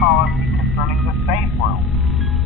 policy concerning the safe room.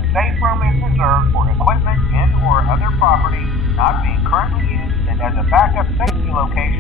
The safe room is reserved for equipment and or other property not being currently used and as a backup safety location